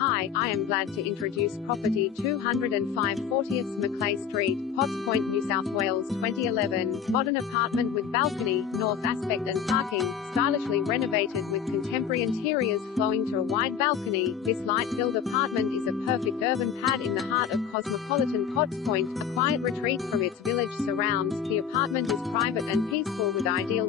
Hi, I am glad to introduce property 205 40th Macleay Street, Potts Point, New South Wales 2011. Modern apartment with balcony, north aspect and parking, stylishly renovated with contemporary interiors flowing to a wide balcony. This light-filled apartment is a perfect urban pad in the heart of cosmopolitan Potts Point, a quiet retreat from its village surrounds. The apartment is private and peaceful with ideal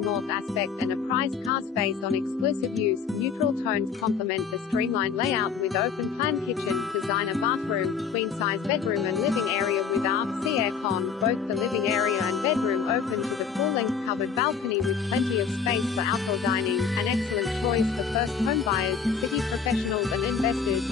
north aspect and a prized car space on exclusive use. Neutral tones complement the streamlined layout with open plan kitchen, designer bathroom, queen-size bedroom and living area with RC aircon. Both the living area and bedroom open to the full-length covered balcony with plenty of space for outdoor dining, an excellent choice for first home buyers, city professionals and investors.